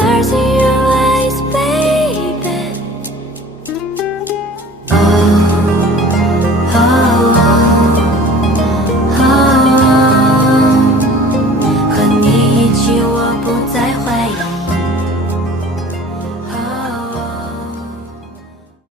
stars in you.